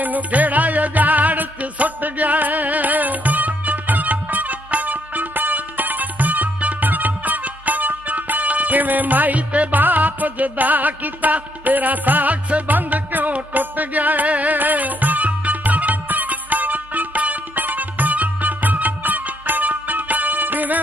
तेन केड़ा उजाड़ च सुट गया माई ते बाप जदा किता, तेरा साक्ष बंद क्यों टुट गया है?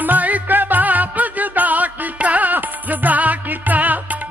माई ते बाप जदा किता जदा किता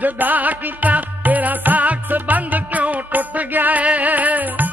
जदा किता, तेरा साक्ष बंद क्यों टुट गया है?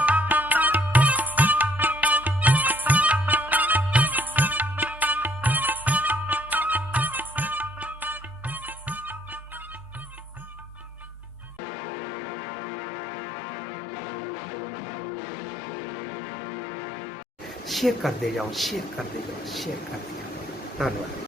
ਸ਼ੇਅਰ ਕਰਦੇ ਜਾਓ ਸ਼ੇਅਰ ਕਰਦੇ ਜਾਓ ਸ਼ੇਅਰ ਕਰਦੇ ਜਾਓ ਧੰਨਵਾਦ